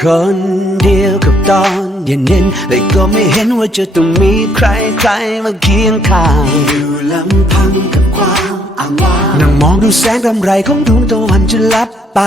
คนเดียวกับตอนเย็นๆแต่ก็ไม่เห็นว่าจะต้องมีใครใครๆมาเคียงข้างอยู่ลำพังกับความอ้างว้างนั่งมองดูแสงรำไรของดวงตะวันจะลับไป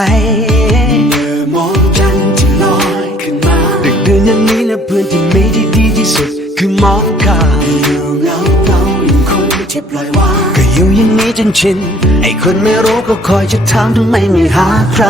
เมื่อมองจันทร์ที่ลอยขึ้นมาดึกดื่นอย่างนี้นะเพื่อนที่มีที่ดีที่สุด คือมองข้ามอยู่เงาเงายังคงที่ปล่อยวางก็อยู่อย่างนี้จนชินไอ้คนไม่รู้ก็คอยจะถามทำไมไม่หาใคร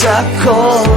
สักคน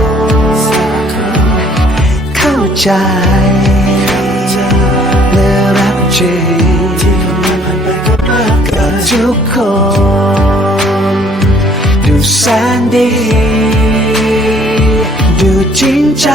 เข้าใจและรักจริงกับทุกคน ดูแสนดี ดูจริงใจ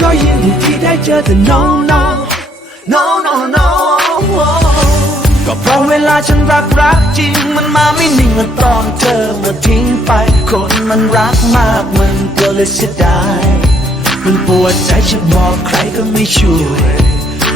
ก็ยินดีที่ได้เจอแต่ no no no no no ก็เพราะเวลาฉันรักรักจริงมันมา ม่นิ่งเหมันตอนเธอมาทิ้งไป คนมันรักมากมันก็เลยเสียดาย มันปวดใจฉันบอกใครก็ไม่ช่วย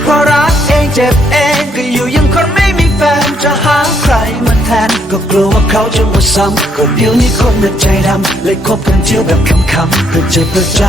เพราะรักเองเจ็บเองก็อยู่ยังคนไม่มีแฟนจะหาใครมาแทน ก็กลัวว่าเขาจะมาซ้ำก็เดี๋ยวนี้คนน่ะใจดำเลยคบกันเที่ยวแบบคำๆเพื่อเจ็บประจ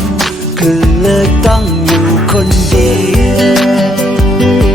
ำคือเลยต้องอยู่คนเดียว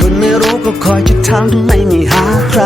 คนไม่รู้ก็คอยจะถามทำไมไม่หาใคร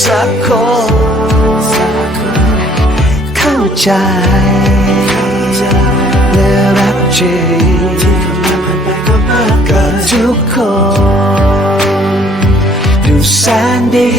สักคนเข้าใจและรักจริง นดี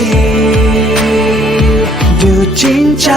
ดูจริงใจ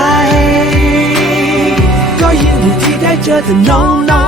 ก็ยินดีที่ได้เจอแต่ no no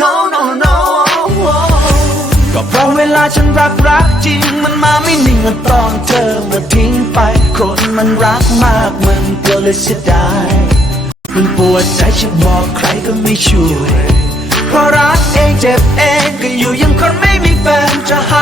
no no no ก็เพราะเวลาฉันรักรักจริงมันมาไม่นิ่งมือนตอนเธอมาทิ้งไป คนมันรักมากมันก็เลยเสียดายมันปวดใจฉันบอกใครก็ไม่ช่วยเพราะรักเองเจ็บเองก็อยู่ยังคนไม่มีแฟนจะหา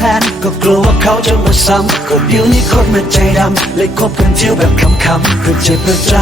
แทนก็กลัวว่าเขาจะมาซ้ำก็เดี๋ยวนี้คนมันใจดำเลยคบกันเที่ยวแบบคำๆคือเจ็บประจ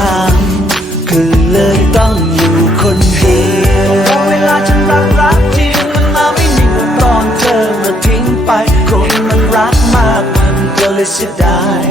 ำคือเลยต้องอยู่คนเดียวพราะเวลาฉันรักรักจริงมันมาไม่นิ่งเหมือนตอนเธอมาทิ้งไปคนมันรักมากมันก็เลยเสียดาย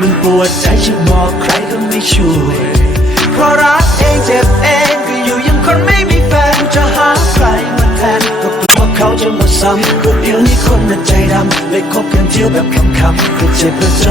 มันปวดใจฉันบอกใครก็ไม่ช่วยเพราะรักเองเจ็บเองก็อยู่ยังคนไม่มีแฟนจะหาใครมาแทนก็กลัวเขาจะมาซ้ำำเลยคบกันเที่ยวแบบคำๆก็เจ็บประจ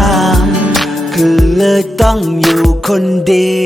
ำคือเลยต้องอยู่คนเดียว